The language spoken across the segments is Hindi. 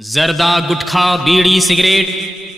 जर्दा, गुटखा, बीड़ी, सिगरेट,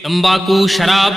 तंबाकू, शराब,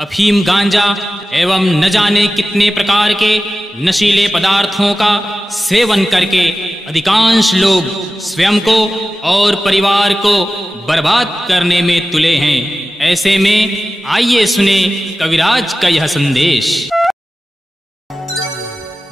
अफीम, गांजा एवं न जाने कितने प्रकार के नशीले पदार्थों का सेवन करके अधिकांश लोग स्वयं को और परिवार को बर्बाद करने में तुले हैं। ऐसे में आइए सुने कविराज का यह संदेश।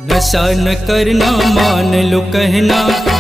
नशा न करना, मान लो कहना,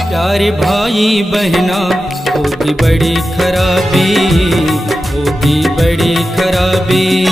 प्यारे भाई, बहना, होगी बड़ी खराबी, होगी बड़ी खराबी।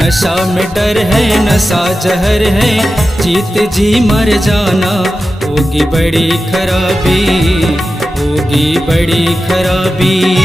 नशा में डर है, नशा जहर है, जीत जी मर जाना, होगी बड़ी खराबी, होगी बड़ी खराबी।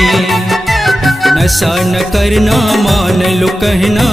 नशा न करना, मान लो कहना,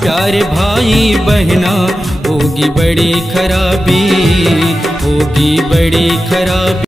प्यारे भाई, बहना होगी बड़ी खराबी होगी बड़ी खराबी।